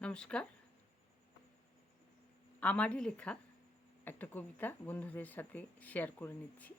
নমস্কার। আমারই লেখা একটা কবিতা বন্ধুদের সাথে শেয়ার করে নিচ্ছি,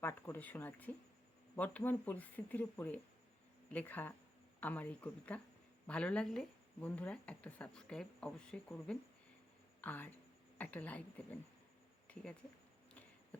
পাঠ করে শোনাচ্ছি। বর্তমান পরিস্থিতির উপরে লেখা আমার এই কবিতা। ভালো লাগলে বন্ধুরা একটা সাবস্ক্রাইব অবশ্যই করবেন আর একটা লাইক দেবেন, ঠিক আছে?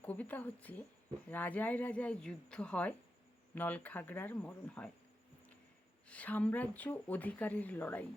কবিতা হচ্ছে, রাজায় রাজায় যুদ্ধ হয়, নলখাগড়ার মরণ হয়। সাম্রাজ্য অধিকারের লড়াই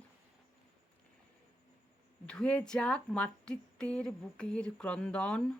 ধুয়ে যাক মাতৃত্বের বুকের ক্রন্দন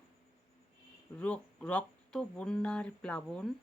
রক- রক্ত বন্যার প্লাবন,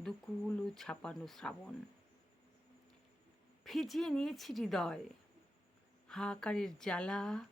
দুকুল ছাপানো শ্রাবণ। ভিজিয়ে নিয়েছি হৃদয়, হাহাকারের জ্বালা,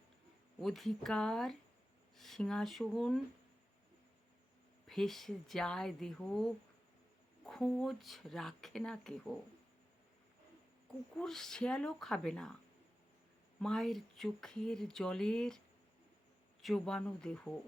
অধিকার, সিংহাসন, ভেসে যায় দেহ, খোঁজ রাখে না কেহ। কুকুর শেয়ালও খাবে না। মায়ের চোখের জলের চোবানো দেহ।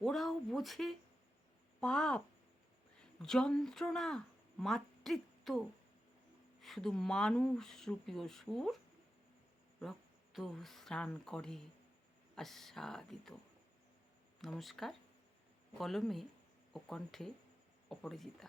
ওরাও বোঝে, পাপ, যন্ত্রণা, মাতৃত্ব। শুধু মানুষ রূপী সুর রক্ত স্নান করে আস্বাদিত। নমস্কার, কলমে ও কণ্ঠে অপরাজিতা।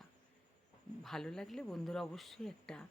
ভালো লাগলে বন্ধুরা অবশ্যই একটা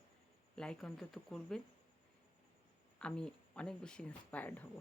লাইক অন্তত করবেন। আমি অনেক বেশি ইন্সপায়ার্ড হব।